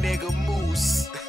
nigga Moose.